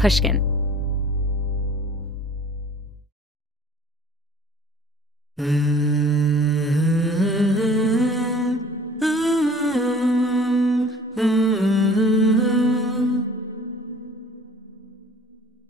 Pushkin.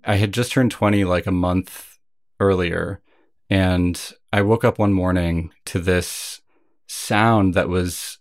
I had just turned 20 like a month earlier. And I woke up one morning to this sound that was,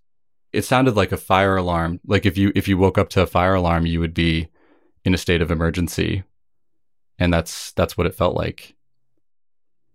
it sounded like a fire alarm. Like if you, if you woke up to a fire alarm, you would be in a state of emergency. And that's, that's what it felt like.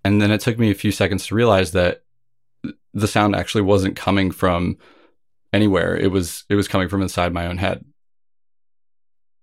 And then it took me a few seconds to realize that the sound actually wasn't coming from anywhere. It was, it was coming from inside my own head.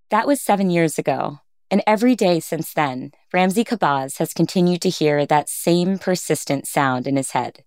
That was seven years ago. And every day since then, Ramsey Khabbaz has continued to hear that same persistent sound in his head.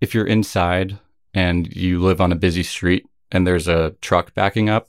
If you're inside and you live on a busy street and there's a truck backing up,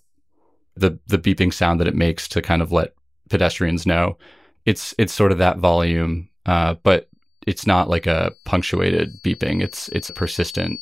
the the beeping sound that it makes to kind of let pedestrians know, it's it's sort of that volume, uh, but it's not like a punctuated beeping. It's it's persistent.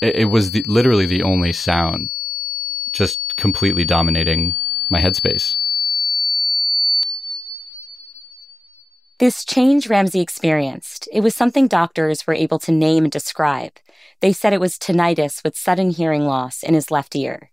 It, it was the, literally the only sound, just completely dominating my headspace. This change Ramsey experienced, it was something doctors were able to name and describe. They said it was tinnitus with sudden hearing loss in his left ear.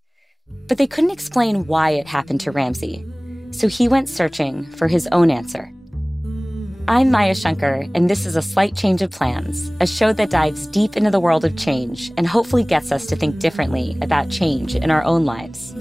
But they couldn't explain why it happened to Ramsey. So he went searching for his own answer. I'm Maya Shankar, and this is A Slight Change of Plans, a show that dives deep into the world of change and hopefully gets us to think differently about change in our own lives.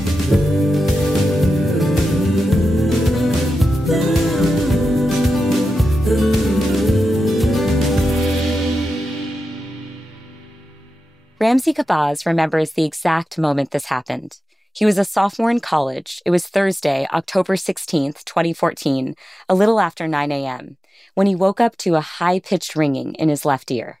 Ramsey Khabbaz remembers the exact moment this happened. He was a sophomore in college. It was Thursday, October 16th, 2014, a little after 9 a.m., when he woke up to a high pitched ringing in his left ear.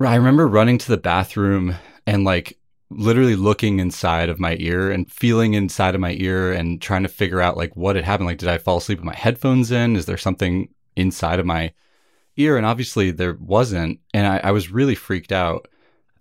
I remember running to the bathroom and like literally looking inside of my ear and feeling inside of my ear and trying to figure out like what had happened. Like, did I fall asleep with my headphones in? Is there something inside of my ear? And obviously there wasn't. And I, I was really freaked out.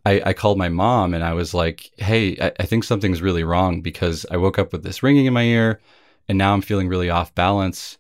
I, I, called my mom and I was like, hey, I, I, think something's really wrong because I woke up with this ringing in my ear and now I'm feeling really off balance.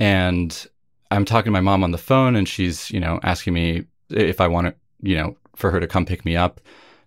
And I'm talking to my mom on the phone and she's, you know, asking me if I want to, you know, for her to come pick me up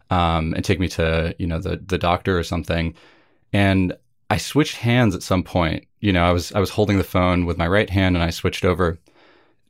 um, and take me to, you know, the the doctor or something. And I switched hands at some point. You know, I was I was holding the phone with my right hand and I switched over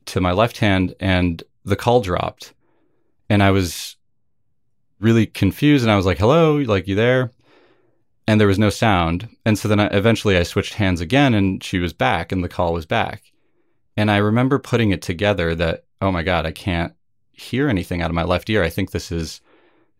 to my left hand and the call dropped. And I was really confused and I was like, hello, like you there? And there was no sound. And so then I, eventually I switched hands again and she was back and the call was back. And I remember putting it together that, oh my God, I can't hear anything out of my left ear. I think this is,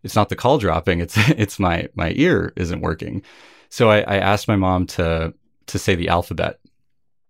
it's not the call dropping. It's, it's my, my ear isn't working. So I, I asked my mom to, to say the alphabet.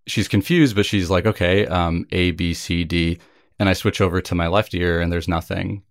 She's confused, but she's like, okay, um, A, B, C, D. And I switch over to my left ear and there's nothing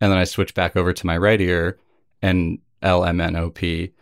and then I switch back over to my right ear and L M N O P.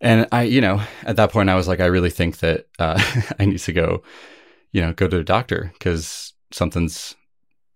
And I, you know, at that point, I was like, I really think that uh, I need to go, you know, go to a doctor because something's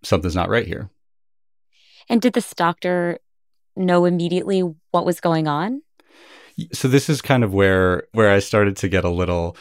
something's not right here. And did this doctor know immediately what was going on? So this is kind of where where I started to get a little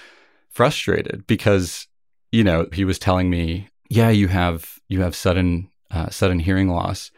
frustrated because, you know, he was telling me, yeah, you have you have sudden uh, sudden hearing loss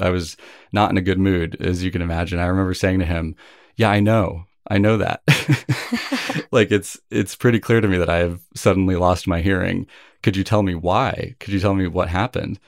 I was not in a good mood, as you can imagine. I remember saying to him, "Yeah, I know, I know that. like it's it's pretty clear to me that I have suddenly lost my hearing. Could you tell me why? Could you tell me what happened?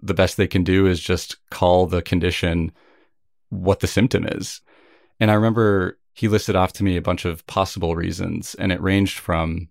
The best they can do is just call the condition what the symptom is." And I remember he listed off to me a bunch of possible reasons, and it ranged from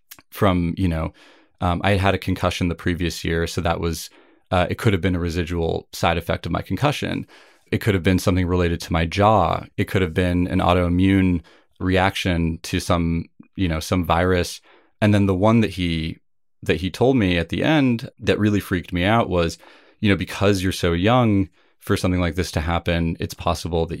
from you know um, I had had a concussion the previous year, so that was uh, it could have been a residual side effect of my concussion. It could have been something related to my jaw. It could have been an autoimmune reaction to some, you know, some virus. And then the one that he that he told me at the end that really freaked me out was, you know, because you're so young for something like this to happen, it's possible that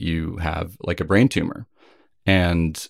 you have like a brain tumor. And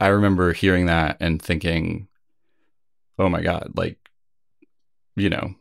I remember hearing that and thinking, oh my God, like you know,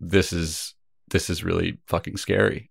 this is this is really fucking scary.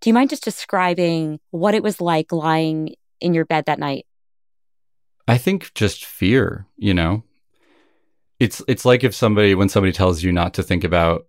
Do you mind just describing what it was like lying in your bed that night? I think just fear, you know. It's it's like if somebody when somebody tells you not to think about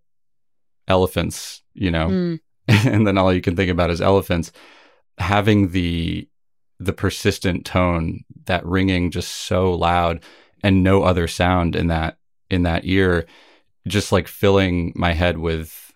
elephants, you know, mm. and then all you can think about is elephants, having the the persistent tone, that ringing just so loud and no other sound in that in that ear, just like filling my head with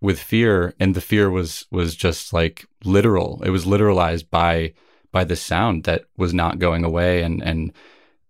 with fear and the fear was was just like literal. It was literalized by by the sound that was not going away and and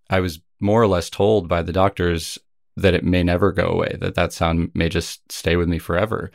I was more or less told by the doctors that it may never go away that that sound may just stay with me forever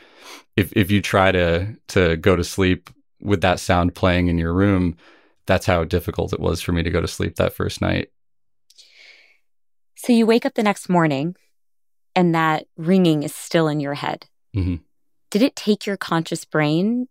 if if you try to to go to sleep with that sound playing in your room that's how difficult it was for me to go to sleep that first night so you wake up the next morning and that ringing is still in your head mm-hmm. did it take your conscious brain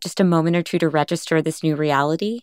just a moment or two to register this new reality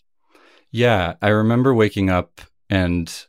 yeah i remember waking up and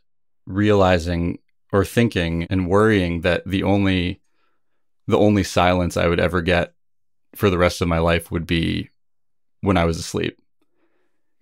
realizing or thinking and worrying that the only the only silence I would ever get for the rest of my life would be when I was asleep.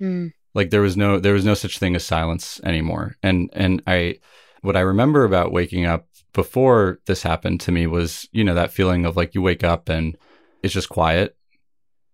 Mm. Like there was no there was no such thing as silence anymore. And and I what I remember about waking up before this happened to me was, you know, that feeling of like you wake up and it's just quiet.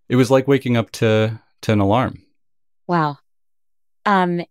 It was like waking up to to an alarm. Wow. Um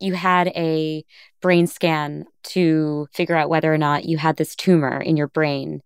you had a brain scan to figure out whether or not you had this tumor in your brain?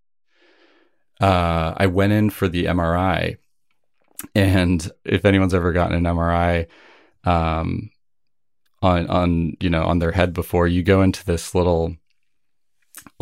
Uh, I went in for the MRI, and if anyone's ever gotten an MRI um, on on you know on their head before, you go into this little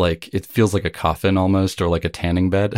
like it feels like a coffin almost, or like a tanning bed.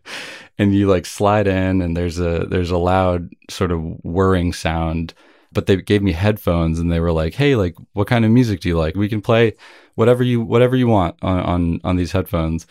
and you like slide in and there's a there's a loud sort of whirring sound but they gave me headphones and they were like, "Hey, like, what kind of music do you like? We can play whatever you whatever you want on on, on these headphones."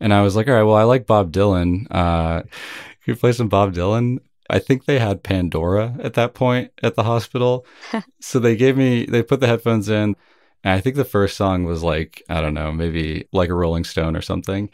And I was like, "All right, well, I like Bob Dylan. Uh, can you play some Bob Dylan?" I think they had Pandora at that point at the hospital, so they gave me they put the headphones in. And I think the first song was like, I don't know, maybe like a Rolling Stone or something.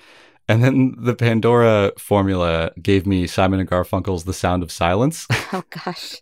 And then the Pandora formula gave me Simon and Garfunkel's The Sound of Silence. Oh, gosh.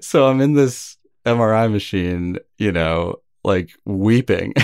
so I'm in this MRI machine, you know, like weeping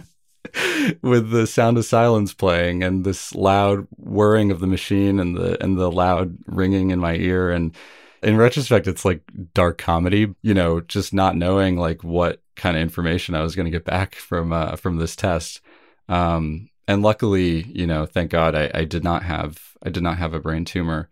with the sound of silence playing and this loud whirring of the machine and the and the loud ringing in my ear and in retrospect it's like dark comedy, you know, just not knowing like what kind of information I was going to get back from uh, from this test. Um, and luckily, you know, thank God I, I did not have I did not have a brain tumor.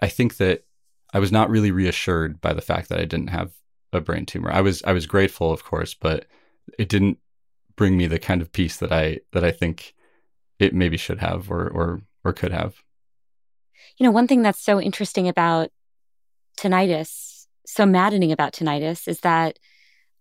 I think that I was not really reassured by the fact that I didn't have a brain tumor. I was I was grateful, of course, but it didn't bring me the kind of peace that I that I think it maybe should have or or or could have. You know, one thing that's so interesting about tinnitus, so maddening about tinnitus is that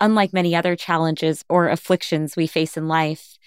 unlike many other challenges or afflictions we face in life,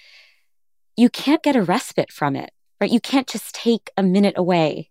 you can't get a respite from it, right? You can't just take a minute away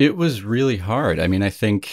it was really hard. I mean, I think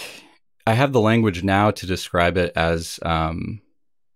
I have the language now to describe it as um,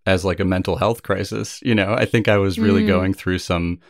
as like a mental health crisis. You know, I think I was really mm. going through some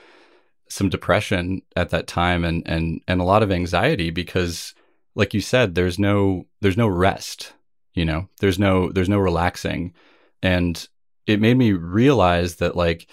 some depression at that time and and and a lot of anxiety because like you said there's no there's no rest you know there's no there's no relaxing and it made me realize that like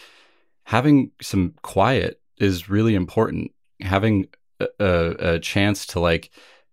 having some quiet is really important having a, a chance to like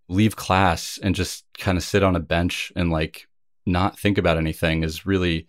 leave class and just kind of sit on a bench and like not think about anything is really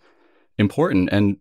important and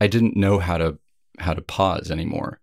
I didn't know how to how to pause anymore.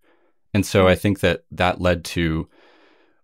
And so I mm-hmm. think that that led to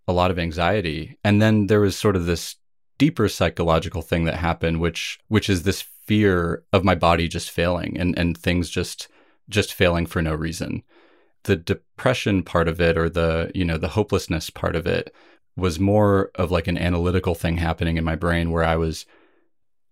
a lot of anxiety. And then there was sort of this deeper psychological thing that happened which which is this fear of my body just failing and and things just just failing for no reason. The depression part of it or the, you know, the hopelessness part of it was more of like an analytical thing happening in my brain where I was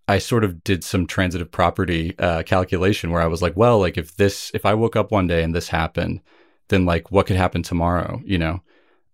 I sort of did some transitive property uh, calculation where I was like, well, like if this, if I woke up one day and this happened, then like what could happen tomorrow, you know?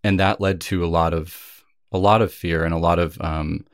And that led to a lot of, a lot of fear and a lot of, um,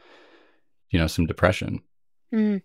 you know, some depression. Mm.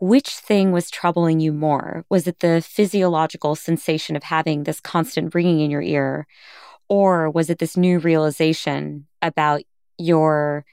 Which thing was troubling you more? Was it the physiological sensation of having this constant ringing in your ear? Or was it this new realization about your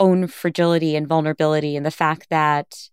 own fragility and vulnerability and the fact that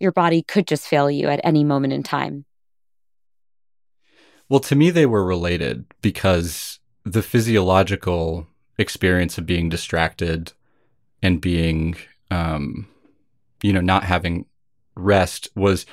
your body could just fail you at any moment in time? Well, to me, they were related because the physiological experience of being distracted and being, um, you know, not having rest was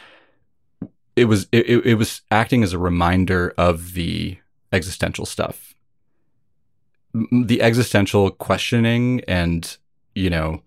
it was it, it was acting as a reminder of the existential stuff. The existential questioning and you know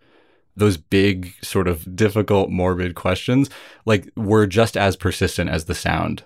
those big sort of difficult morbid questions like were just as persistent as the sound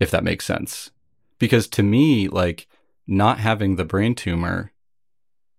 if that makes sense. Because to me like not having the brain tumor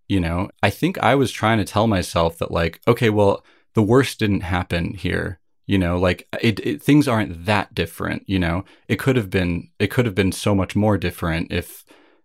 you know i think i was trying to tell myself that like okay well the worst didn't happen here you know like it, it, things aren't that different you know? It could have been it could have been so much more different if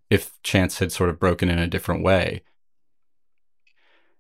if chance had sort of broken in a different way.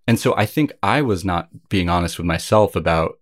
And so i think i was not being honest with myself about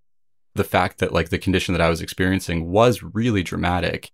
the fact that like the condition that i was experiencing was really dramatic.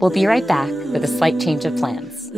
We'll be right back with a slight change of plans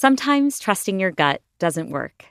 Sometimes trusting your gut doesn't work.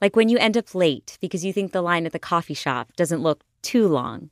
Like when you end up late because you think the line at the coffee shop doesn't look too long.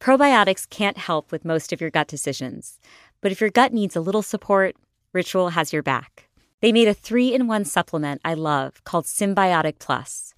Probiotics can't help with most of your gut decisions, but if your gut needs a little support, Ritual has your back. They made a three in one supplement I love called Synbiotic Plus.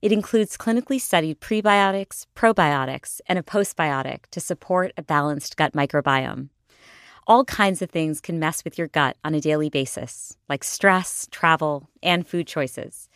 It includes clinically studied prebiotics, probiotics, and a postbiotic to support a balanced gut microbiome. All kinds of things can mess with your gut on a daily basis, like stress, travel, and food choices.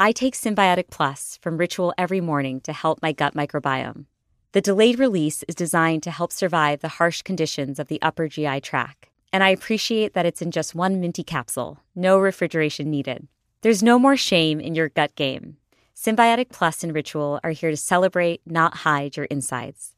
I take Synbiotic Plus from Ritual every morning to help my gut microbiome. The delayed release is designed to help survive the harsh conditions of the upper GI tract, and I appreciate that it's in just one minty capsule, no refrigeration needed. There's no more shame in your gut game. Synbiotic Plus and Ritual are here to celebrate, not hide your insides.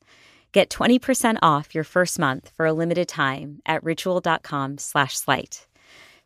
Get 20% off your first month for a limited time at ritual.com slash slight.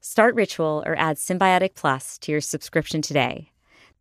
Start Ritual or add Synbiotic Plus to your subscription today.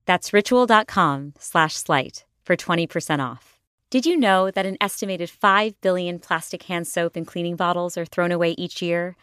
That's ritual.com slash slight for 20% off. Did you know that an estimated 5 billion plastic hand soap and cleaning bottles are thrown away each year?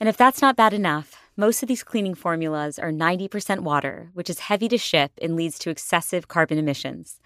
And if that's not bad enough, most of these cleaning formulas are 90% water, which is heavy to ship and leads to excessive carbon emissions.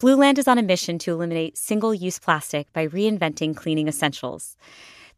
Blueland is on a mission to eliminate single use plastic by reinventing cleaning essentials.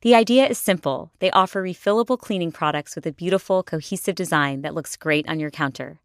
The idea is simple they offer refillable cleaning products with a beautiful, cohesive design that looks great on your counter.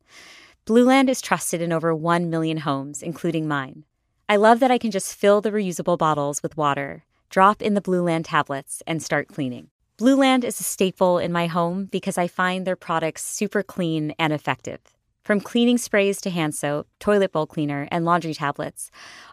Blueland is trusted in over 1 million homes, including mine. I love that I can just fill the reusable bottles with water, drop in the Blueland tablets, and start cleaning. Blueland is a staple in my home because I find their products super clean and effective. From cleaning sprays to hand soap, toilet bowl cleaner, and laundry tablets,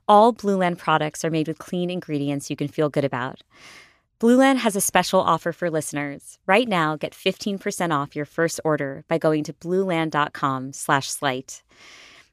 all Blueland products are made with clean ingredients you can feel good about. Blueland has a special offer for listeners. Right now, get 15% off your first order by going to blueland.com slash slight.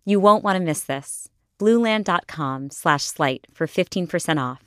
You won't want to miss this. blueland.com slash slight for 15% off.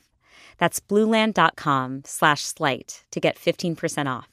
That's blueland.com slash slight to get 15% off.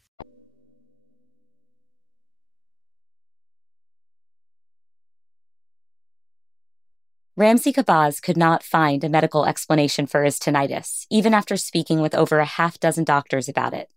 Ramsey Khabbaz could not find a medical explanation for his tinnitus, even after speaking with over a half dozen doctors about it.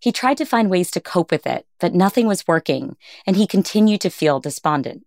He tried to find ways to cope with it, but nothing was working, and he continued to feel despondent.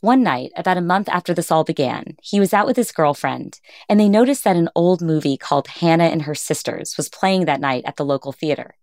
One night, about a month after this all began, he was out with his girlfriend, and they noticed that an old movie called Hannah and Her Sisters was playing that night at the local theater.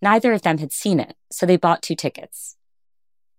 Neither of them had seen it, so they bought two tickets.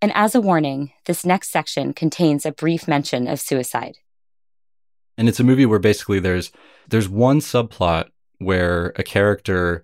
And as a warning, this next section contains a brief mention of suicide. And it's a movie where basically there's there's one subplot where a character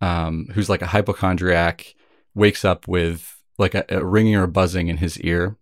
um, who's like a hypochondriac wakes up with like a, a ringing or a buzzing in his ear,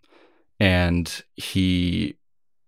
and he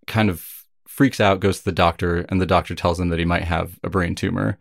kind of freaks out, goes to the doctor, and the doctor tells him that he might have a brain tumor,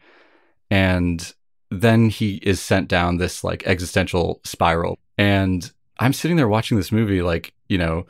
and then he is sent down this like existential spiral. And I'm sitting there watching this movie, like, you know,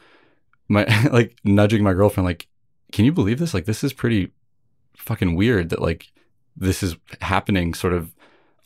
my like nudging my girlfriend, like, can you believe this? Like, this is pretty fucking weird that like this is happening sort of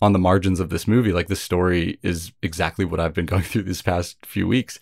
on the margins of this movie. Like this story is exactly what I've been going through these past few weeks.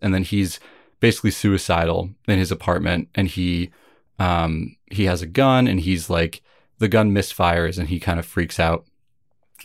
And then he's basically suicidal in his apartment and he um he has a gun and he's like the gun misfires and he kind of freaks out.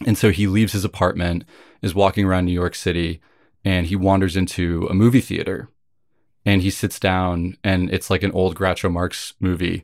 And so he leaves his apartment, is walking around New York City, and he wanders into a movie theater and he sits down and it's like an old Groucho Marx movie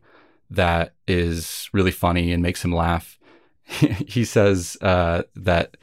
that is really funny and makes him laugh. he says uh, that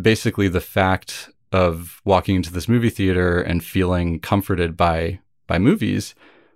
basically the fact of walking into this movie theater and feeling comforted by by movies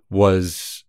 was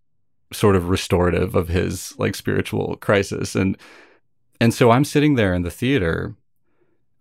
sort of restorative of his like spiritual crisis and and so I'm sitting there in the theater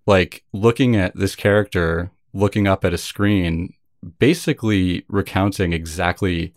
like looking at this character looking up at a screen basically recounting exactly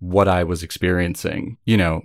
what I was experiencing. You know,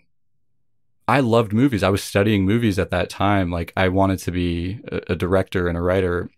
I loved movies. I was studying movies at that time. Like I wanted to be a, a director and a writer.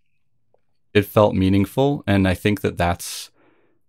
It felt meaningful, and I think that that's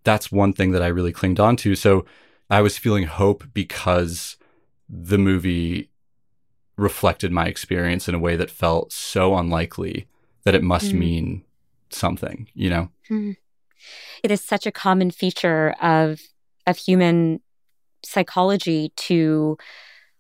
that's one thing that I really clinged on to. So I was feeling hope because the movie reflected my experience in a way that felt so unlikely that it must mm. mean something, you know? Mm. It is such a common feature of of human psychology to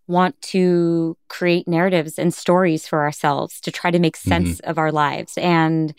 want to create narratives and stories for ourselves to try to make sense mm-hmm. of our lives and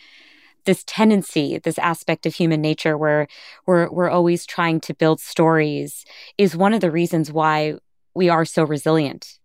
this tendency this aspect of human nature where we're we're always trying to build stories is one of the reasons why we are so resilient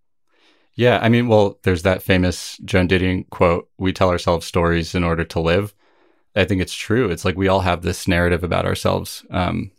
yeah i mean well there's that famous joan didion quote we tell ourselves stories in order to live I think it's true. It's like we all have this narrative about ourselves. Um,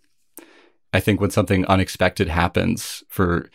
I think when something unexpected happens for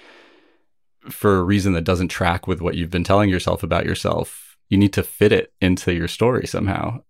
for a reason that doesn't track with what you've been telling yourself about yourself, you need to fit it into your story somehow.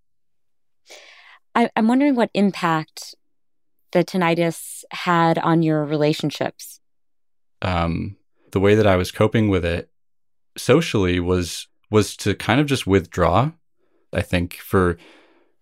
I, I'm wondering what impact the tinnitus had on your relationships. Um, the way that I was coping with it socially was was to kind of just withdraw. I think for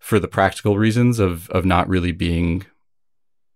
for the practical reasons of of not really being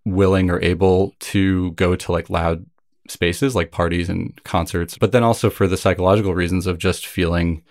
willing or able to go to like loud spaces like parties and concerts, but then also for the psychological reasons of just feeling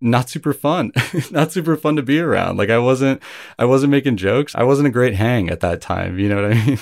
not super fun, not super fun to be around. Like I wasn't, I wasn't making jokes. I wasn't a great hang at that time. You know what I mean?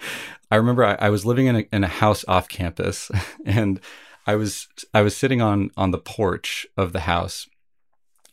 I remember I, I was living in a, in a house off campus and I was, I was sitting on, on the porch of the house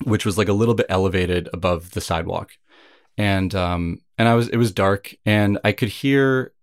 which was like a little bit elevated above the sidewalk. And um and I was it was dark and I could hear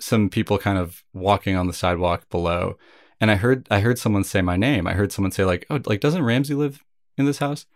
some people kind of walking on the sidewalk below. And I heard I heard someone say my name. I heard someone say like, "Oh, like doesn't Ramsey live in this house?"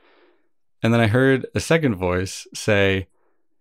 And then I heard a second voice say,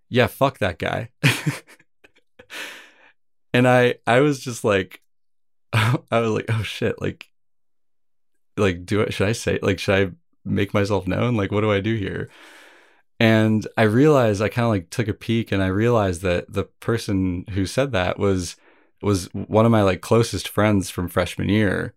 "Yeah, fuck that guy." and I I was just like I was like, "Oh shit, like like do it should I say like should I make myself known? Like, what do I do here? And I realized I kind of like took a peek and I realized that the person who said that was was one of my like closest friends from freshman year.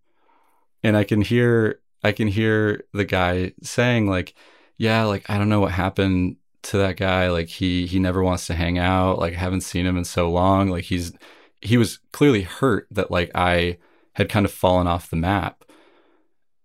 And I can hear I can hear the guy saying like, yeah, like I don't know what happened to that guy. Like he he never wants to hang out. Like I haven't seen him in so long. Like he's he was clearly hurt that like I had kind of fallen off the map.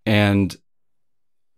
And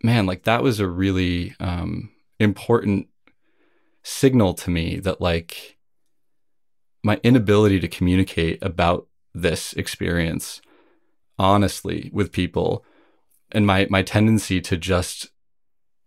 man, like that was a really um, important signal to me that like my inability to communicate about this experience honestly with people and my my tendency to just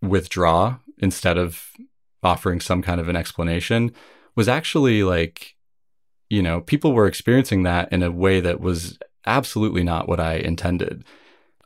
withdraw instead of offering some kind of an explanation was actually like you know people were experiencing that in a way that was absolutely not what I intended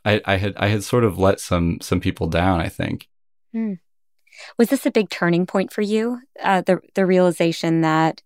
I, I had I had sort of let some some people down. I think. Hmm. Was this a big turning point for you? Uh, the the realization that,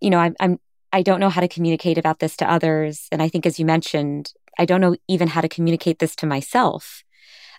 you know, I'm I'm I don't know how to communicate about this to others, and I think, as you mentioned, I don't know even how to communicate this to myself.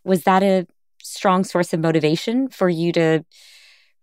Was that a strong source of motivation for you to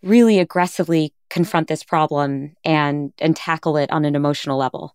really aggressively confront this problem and and tackle it on an emotional level?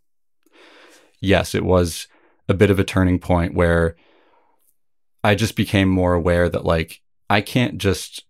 Yes, it was a bit of a turning point where I just became more aware that like I can't just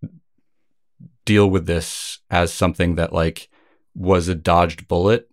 deal with this as something that like was a dodged bullet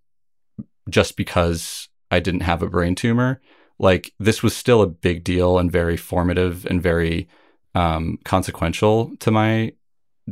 just because I didn't have a brain tumor. Like this was still a big deal and very formative and very um, consequential to my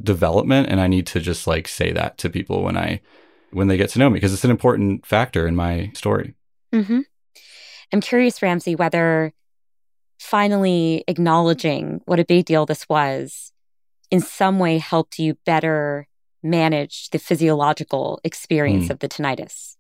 development and i need to just like say that to people when i when they get to know me because it's an important factor in my story mm-hmm. i'm curious ramsey whether finally acknowledging what a big deal this was in some way helped you better manage the physiological experience mm. of the tinnitus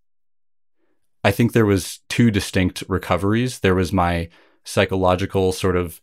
i think there was two distinct recoveries there was my psychological sort of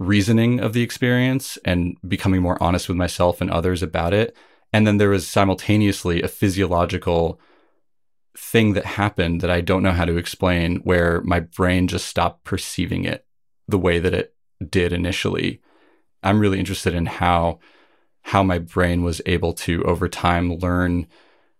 reasoning of the experience and becoming more honest with myself and others about it. And then there was simultaneously a physiological thing that happened that I don't know how to explain where my brain just stopped perceiving it the way that it did initially. I'm really interested in how how my brain was able to over time learn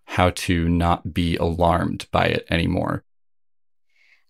how to not be alarmed by it anymore.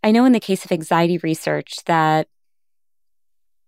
I know in the case of anxiety research that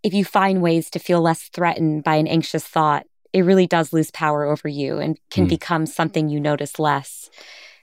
if you find ways to feel less threatened by an anxious thought, it really does lose power over you and can mm. become something you notice less.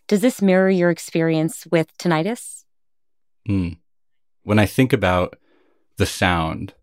Does this mirror your experience with tinnitus? Mm. When I think about the sound,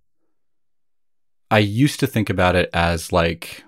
I used to think about it as like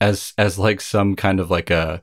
as as like some kind of like a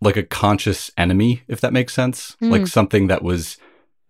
like a conscious enemy if that makes sense mm. like something that was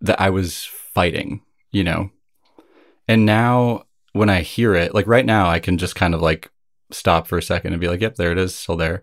that I was fighting you know and now when I hear it, like right now, I can just kind of like stop for a second and be like, yep, there it is, still there.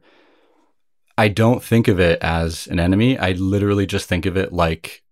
I don't think of it as an enemy. I literally just think of it like,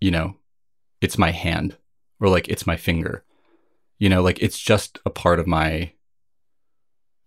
you know, it's my hand or like it's my finger. You know, like it's just a part of my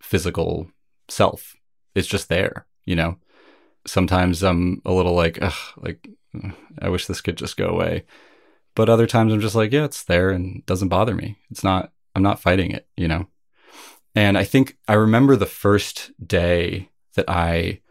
physical self. It's just there, you know. Sometimes I'm a little like, ugh, like I wish this could just go away. But other times I'm just like, yeah, it's there and it doesn't bother me. It's not, I'm not fighting it, you know? And I think I remember the first day that I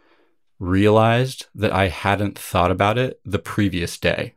realized that I hadn't thought about it the previous day.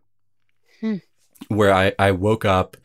Where I, I woke up,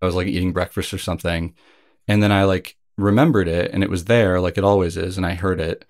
I was like eating breakfast or something, and then I like remembered it and it was there like it always is, and I heard it.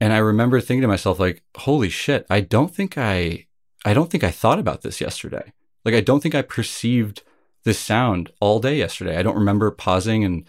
And I remember thinking to myself, like, holy shit, I don't think I I don't think I thought about this yesterday. Like I don't think I perceived this sound all day yesterday. I don't remember pausing and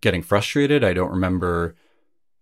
getting frustrated. I don't remember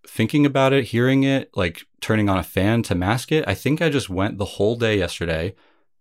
thinking about it, hearing it, like turning on a fan to mask it. I think I just went the whole day yesterday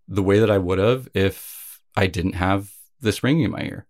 the way that I would have if I didn't have this ringing in my ear.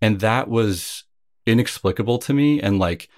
And that was inexplicable to me and like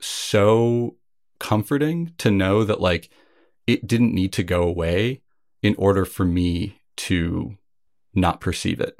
so comforting to know that like it didn't need to go away in order for me to not perceive it.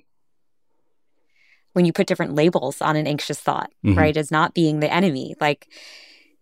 When you put different labels on an anxious thought, mm-hmm. right, as not being the enemy, like,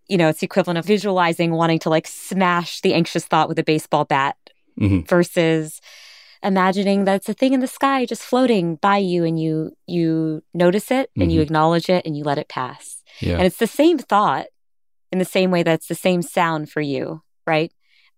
you know, it's the equivalent of visualizing wanting to like smash the anxious thought with a baseball bat mm-hmm. versus imagining that it's a thing in the sky just floating by you and you you notice it and mm-hmm. you acknowledge it and you let it pass. Yeah. And it's the same thought in the same way that's the same sound for you, right?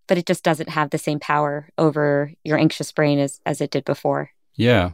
But it just doesn't have the same power over your anxious brain as as it did before. Yeah.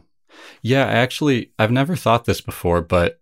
Yeah, I actually I've never thought this before, but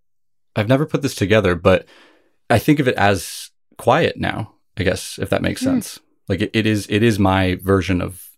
I've never put this together, but I think of it as quiet now, I guess, if that makes mm. sense. Like it, it is it is my version of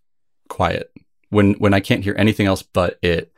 quiet. When when I can't hear anything else but it,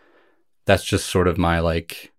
that's just sort of my like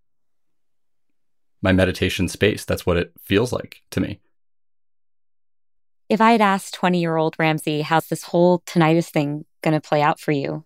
my meditation space. That's what it feels like to me. If I had asked 20 year old Ramsey, how's this whole tinnitus thing going to play out for you?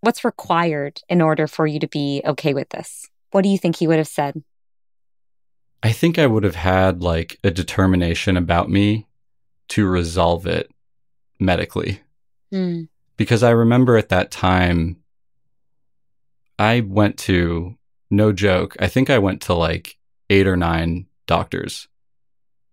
What's required in order for you to be okay with this? What do you think he would have said? I think I would have had like a determination about me to resolve it medically. Mm. Because I remember at that time, I went to, no joke, I think I went to like eight or nine doctors.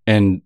And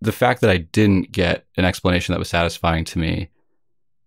the fact that I didn't get an explanation that was satisfying to me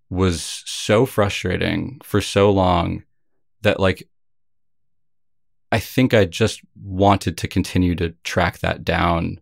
was so frustrating for so long that like I think I just wanted to continue to track that down.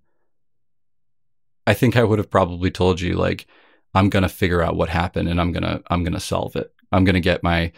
I think I would have probably told you like I'm going to figure out what happened and I'm going to I'm going to solve it. I'm going to get my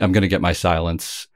I'm going to get my silence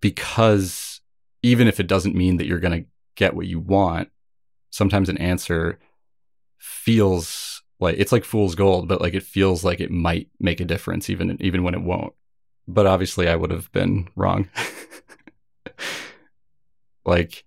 because even if it doesn't mean that you're going to get what you want, sometimes an answer feels like it's like fool's gold, but like it feels like it might make a difference even even when it won't. But obviously, I would have been wrong. Like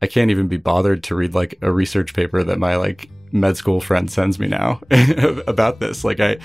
I can't even be bothered to read like a research paper that my like med school friend sends me now about this. Like I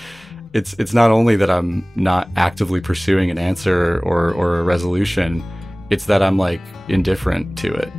it's it's not only that I'm not actively pursuing an answer or or a resolution, it's that I'm like indifferent to it.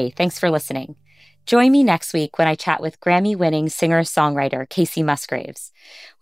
Hey, thanks for listening. Join me next week when I chat with Grammy winning singer songwriter Kacey Musgraves.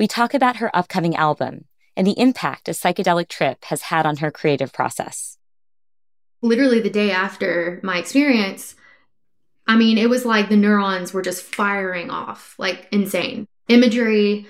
We talk about her upcoming album and the impact a psychedelic trip has had on her creative process. Literally, the day after my experience, I mean, it was like the neurons were just firing off like insane. Imagery,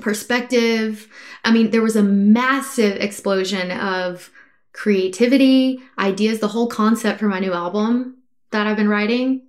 perspective. I mean, there was a massive explosion of creativity, ideas, the whole concept for my new album that I've been writing.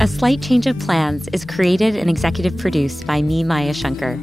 A Slight Change of Plans is created and executive produced by me, Maya Shankar.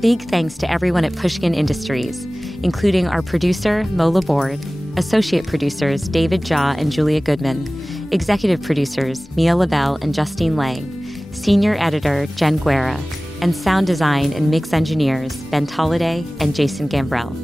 Big thanks to everyone at Pushkin Industries, including our producer, Mo Laborde, associate producers, David Jha and Julia Goodman, executive producers, Mia Lobel and Justine Lang, senior editor, Jen Guerra, and sound design and mix engineers Ben Tolliday and Jason Gambrell.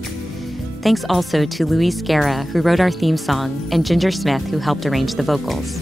Thanks also to Luis Guerra, who wrote our theme song, and Ginger Smith, who helped arrange the vocals.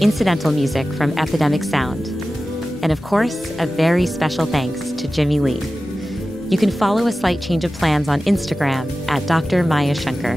Incidental music from Epidemic Sound. And of course, a very special thanks to Jimmy Lee. You can follow A Slight Change of Plans on Instagram at Dr. Maya Shankar.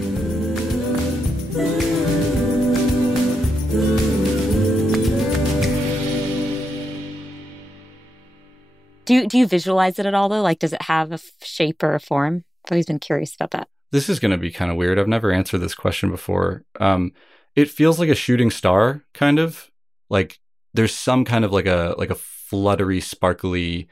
Do you, do you visualize it at all though? Like, does it have a f- shape or a form? I've always been curious about that. This is going to be kind of weird. I've never answered this question before. Um, it feels like a shooting star, kind of like there's some kind of like a like a fluttery, sparkly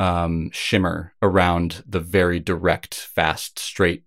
um, shimmer around the very direct, fast, straight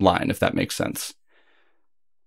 line. If that makes sense.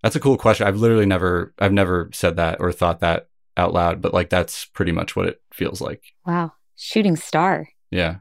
That's a cool question. I've literally never I've never said that or thought that out loud, but like that's pretty much what it feels like. Wow. Shooting star. Yeah.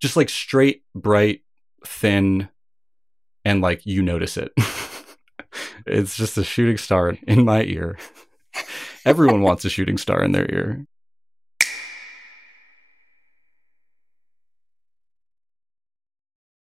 Just like straight, bright, thin, and like you notice it. it's just a shooting star in my ear. Everyone wants a shooting star in their ear.